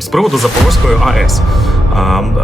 З приводу Запорозької АЕС.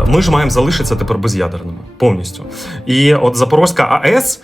Ми ж маємо залишитися тепер без'ядерними повністю. І от Запорозька АЕС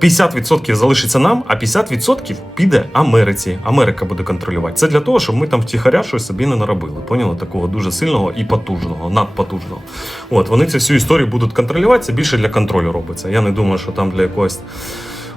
50% залишиться нам, а 50% піде Америці. Америка буде контролювати. Це для того, щоб ми там втіхаря щось собі не наробили. Поняли? Такого дуже сильного і потужного, надпотужного. От вони цю всю історію будуть контролювати. Це більше для контролю робиться. Я не думаю, що там для якогось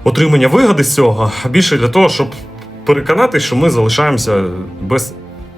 отримання вигоди з цього, а більше для того, щоб переконати, що ми залишаємося без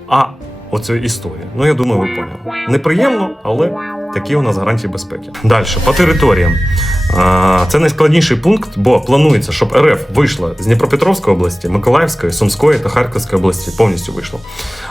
А оцієї історії. Ну, я думаю, ви поняли. Неприємно, але такі у нас гарантії безпеки. Далі, по територіям. Це найскладніший пункт, бо планується, щоб РФ вийшла з Дніпропетровської області, Миколаївської, Сумської та Харківської області. Повністю вийшло.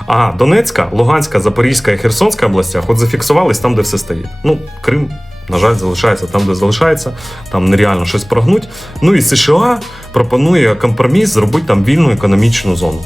А Донецька, Луганська, Запорізька і Херсонська областях от зафіксувались там, де все стоїть. Ну, Крим. На жаль, залишається там, де залишається, там нереально щось прогнуть. Ну і США пропонує компроміс зробити там вільну економічну зону.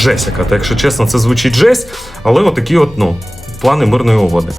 Жесть яка, та якщо чесно, це звучить жесть, але отакі от, ну, плани мирної угоди.